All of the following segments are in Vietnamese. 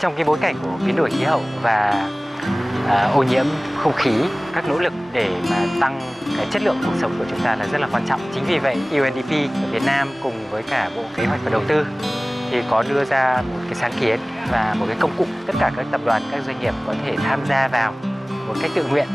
Trong cái bối cảnh của biến đổi khí hậu và à, ô nhiễm không khí, các nỗ lực để mà tăng cái chất lượng cuộc sống của chúng ta là rất là quan trọng. Chính vì vậy UNDP ở Việt Nam cùng với cả Bộ Kế hoạch và Đầu tư thì có đưa ra một cái sáng kiến và một cái công cụ tất cả các tập đoàn các doanh nghiệp có thể tham gia vào một cách tự nguyện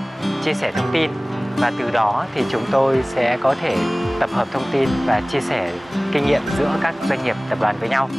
chia sẻ thông tin và từ đó thì chúng tôi sẽ có thể tập hợp thông tin và chia sẻ kinh nghiệm giữa các doanh nghiệp tập đoàn với nhau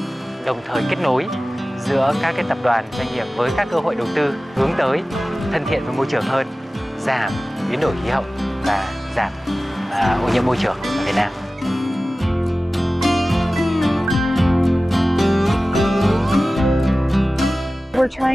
đồng thời kết nối giữa các cái tập đoàn doanh nghiệp với các cơ hội đầu tư hướng tới thân thiện với môi trường hơn, giảm biến đổi khí hậu và giảm à, ô nhiễm môi trường ở Việt Nam.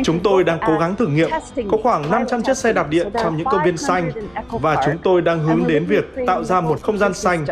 Chúng tôi đang cố gắng thử nghiệm có khoảng 500 chiếc xe đạp điện trong những công viên xanh và chúng tôi đang hướng đến việc tạo ra một không gian xanh.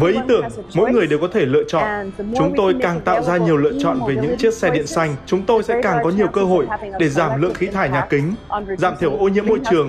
Với ý tưởng, mỗi người đều có thể lựa chọn. Chúng tôi càng tạo ra nhiều lựa chọn về những chiếc xe điện xanh, chúng tôi sẽ càng có nhiều cơ hội để giảm lượng khí thải nhà kính, giảm thiểu ô nhiễm môi trường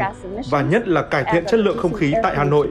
và nhất là cải thiện chất lượng không khí tại Hà Nội.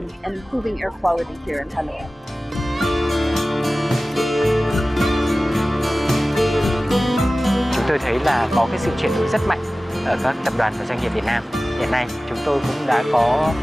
Tôi thấy là có cái sự chuyển đổi rất mạnh ở các tập đoàn và doanh nghiệp Việt Nam. Hiện nay chúng tôi cũng đã có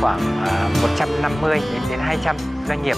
khoảng à, 150 đến đến 200 doanh nghiệp,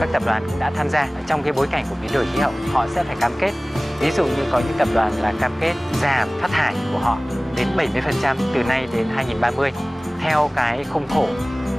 các tập đoàn cũng đã tham gia trong cái bối cảnh của biến đổi khí hậu. Họ sẽ phải cam kết. Ví dụ như có những tập đoàn là cam kết giảm phát thải của họ đến 70% từ nay đến 2030 theo cái khung khổ,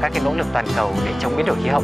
các cái nỗ lực toàn cầu để chống biến đổi khí hậu.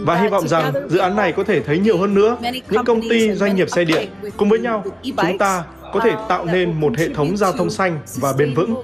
Và hy vọng rằng dự án này có thể thấy nhiều hơn nữa những công ty doanh nghiệp xe điện cùng với nhau chúng ta có thể tạo nên một hệ thống giao thông xanh và bền vững.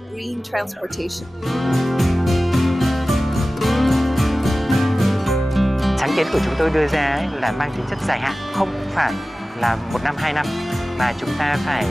Sáng kiến của chúng tôi đưa ra ấy là mang tính chất dài hạn, không phải là một năm hai năm mà chúng ta phải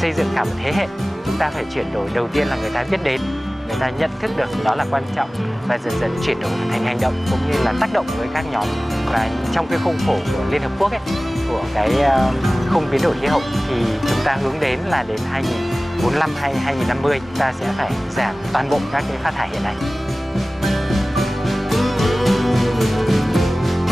xây dựng cả một thế hệ. Chúng ta phải chuyển đổi đầu tiên là người ta biết đến người ta nhận thức được đó là quan trọng và dần dần chuyển đổi thành hành động cũng như là tác động với các nhóm và trong cái khung khổ của Liên Hợp Quốc ấy, của cái ờ, khung biến đổi khí hậu thì chúng ta hướng đến là đến 2045 hay 2050 ta sẽ phải giảm toàn bộ các cái phát thải hiện nay.